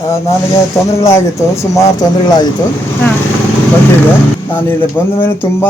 ನನಗೆ ತೊಂದರೆಗಳಾಗಿತ್ತು ಸುಮಾರು ತೊಂದರೆಗಳಾಗಿತ್ತು. ಬಂದಿದೆ ನಾನು ಇಲ್ಲಿ ಬಂದ ಮೇಲೆ ತುಂಬ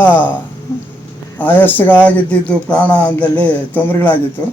ಆಯಸ್ಸಿಗಾಗಿದ್ದಿದ್ದು ಪ್ರಾಣದಲ್ಲಿ ತೊಂದರೆಗಳಾಗಿತ್ತು.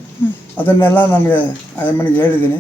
ಅದನ್ನೆಲ್ಲ ನನಗೆ ಅಮ್ಮನಿಗೆ ಹೇಳಿದ್ದೀನಿ.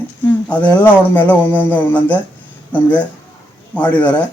ಅದೆಲ್ಲ ಹೊಡೆದ್ಮೇಲೆ ಒಂದೊಂದು ಒಂದೊಂದೇ ನಮಗೆ ಮಾಡಿದ್ದಾರೆ.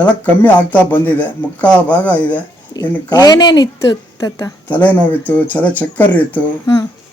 ಎಲ್ಲ ಕಮ್ಮಿ ಆಗ್ತಾ ಬಂದಿದೆ. ಮುಕ್ಕಾಲು ಭಾಗ ಇದೆ. ಇನ್ನು ಏನೇನಿತ್ತು ತಾತ? ತಲೆನೋವಿತ್ತು ಚಲ ಚಕ್ಕರ್ ಇತ್ತು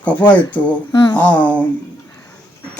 ಕಫ ಇತ್ತು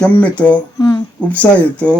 ಕೆಮ್ಮಿತ್ತು ಉಪ್ಸ ಇತ್ತು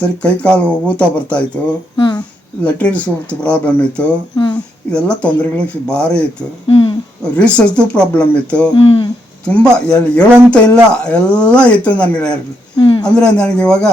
ಸರಿ ಕೈ ಕಾಲು ಊತ ಬರ್ತಾ ಇತ್ತು ಲೆಟ್ರಿನ್ ಲೆಟ್ರಿನ್ಸ್ ಪ್ರಾಬ್ಲಮ್ ಇತ್ತು ಇದೆಲ್ಲ ತೊಂದರೆಗಳು ಭಾರಿ ಇತ್ತು. ರೀಸಸ್ದು ಪ್ರಾಬ್ಲಮ್ ಇತ್ತು. ತುಂಬಾ ಹೇಳೋಂತ ಇಲ್ಲ ಎಲ್ಲ ಇತ್ತು ನನಗೆ ಅಂದ್ರೆ ಅಂದರೆ ನನಗೆ ಇವಾಗ.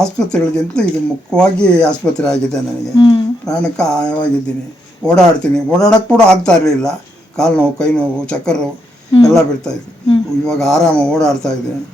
ಆಸ್ಪತ್ರೆಗಳಿಗಿಂತ ಇದು ಮುಖ್ಯವಾಗಿ ಆಸ್ಪತ್ರೆ ಆಗಿದೆ ನನಗೆ. ಪ್ರಾಣಕ್ಕೆ ಆಯವಾಗಿದ್ದೀನಿ. ಓಡಾಡ್ತೀನಿ. ಓಡಾಡಕ್ಕೆ ಕೂಡ ಆಗ್ತಾ ಇರಲಿಲ್ಲ. ಕಾಲು ನೋವು ಕೈ ನೋವು ಚಕ್ಕರ್ ನೋವು ಎಲ್ಲ ಬಿಡ್ತಾ ಇದ್ವಿ. ಇವಾಗ ಆರಾಮ ಓಡಾಡ್ತಾ ಇದ್ದೀನಿ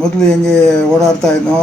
ಮೊದಲು ಹೆಂಗೆ ಓಡಾಡ್ತಾ ಇದ್ನೋ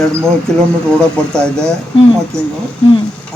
ಎರಡು ಮೂರು ಕಿಲೋಮೀಟರ್ ಓಡೋಕೆ ಬರ್ತಾ ಇದ್ದೆ. ವಾಕಿಂಗು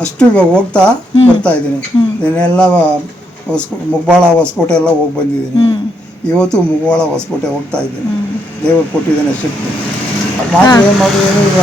ಅಷ್ಟು ಇವಾಗ ಹೋಗ್ತಾ ಬರ್ತಾ ಇದ್ದೀನಿ. ನೆನ್ನೆಲ್ಲ ಹೊಸ್ಕೋ ಮುಗ್ಬಾಳ ಹೊಸಕೋಟೆ ಎಲ್ಲ ಹೋಗಿ ಬಂದಿದ್ದೀನಿ. ಇವತ್ತು ಮುಗ್ಬಾಳ ಹೊಸಕೋಟೆ ಹೋಗ್ತಾ ಇದ್ದೀನಿ. ದೇವ್ರು ಕೊಟ್ಟಿದ್ದೇನೆ ಶಕ್ತಿ ಏನು ಮಾಡೋದು ಏನೂ ಇಲ್ಲ.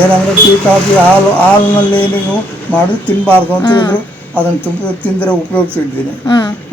ಏನಂದ್ರೆ ಟೀ ಕಾಫಿ ಹಾಲು ಹಾಲಿನಲ್ಲಿ ಏನೇನು ಮಾಡಿ ತಿನ್ನಬಾರ್ದು ಅಂತ ಹೇಳಿದ್ರು. ಅದನ್ನು ತುಂಬ ತಿಂದರೆ ಉಪಯೋಗಿಸಿದ್ದೀನಿ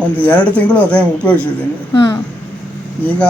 ಒಂದು ಎರಡು ತಿಂಗಳು ಅದೇ ಉಪಯೋಗಿಸಿದ್ದೀನಿ ಈಗ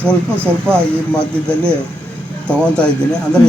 ಸ್ವಲ್ಪ ಸ್ವಲ್ಪ ಈ ಮಧ್ಯದಲ್ಲಿ ತಗೊತಾ ಇದ್ದೀನಿ. ಅಂದರೆ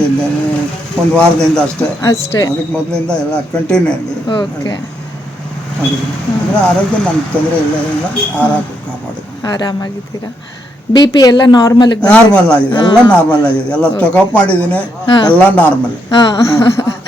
ಒಂದು ವಾರದಿಂದ ಅಷ್ಟೇ. ಅಷ್ಟೇ. ಅದಕ್ಕೆ ಮೊದಲಿಂದ ಎಲ್ಲ ಕಂಟಿನ್ಯೂ ಆಗಿದೆ ಅಂದರೆ ಆರೋಗ್ಯ ನಮ್ಗೆ ತೊಂದರೆ ಇಲ್ಲ ಇಲ್ಲ. ಆರಾಮ ಕಾಪಾಡಿದೆ ಆರಾಮಾಗಿದ್ದೀರಾ? ಬಿ ಪಿ ಎಲ್ಲ ನಾರ್ಮಲ್ ನಾರ್ಮಲ್ ಆಗಿದೆ. ಎಲ್ಲ ನಾರ್ಮಲ್ ಆಗಿದೆ. ಎಲ್ಲ ಚೆಕಪ್ ಮಾಡಿದ್ದೀನಿ ಎಲ್ಲ ನಾರ್ಮಲ್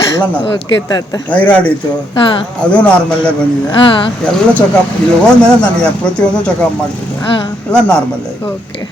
ಎಲ್ಲ ನಾರ್ಮಲ್ ಓಕೆ ತಾತ. ಥೈರಾಯ್ಡ್ ಇತ್ತು. ಅದು ನಾರ್ಮಲ್ಲೇ ಬಂದಿದೆ. ಎಲ್ಲ ಚೆಕಪ್ ಇಲ್ಲಿ ಹೋದ್ಮೇಲೆ ನನಗೆ ಪ್ರತಿಯೊಂದು ಚೆಕಪ್ ಮಾಡ್ತಿದ್ದೆ. ಎಲ್ಲ ನಾರ್ಮಲ್ ಆಗಿದೆ. ಓಕೆ.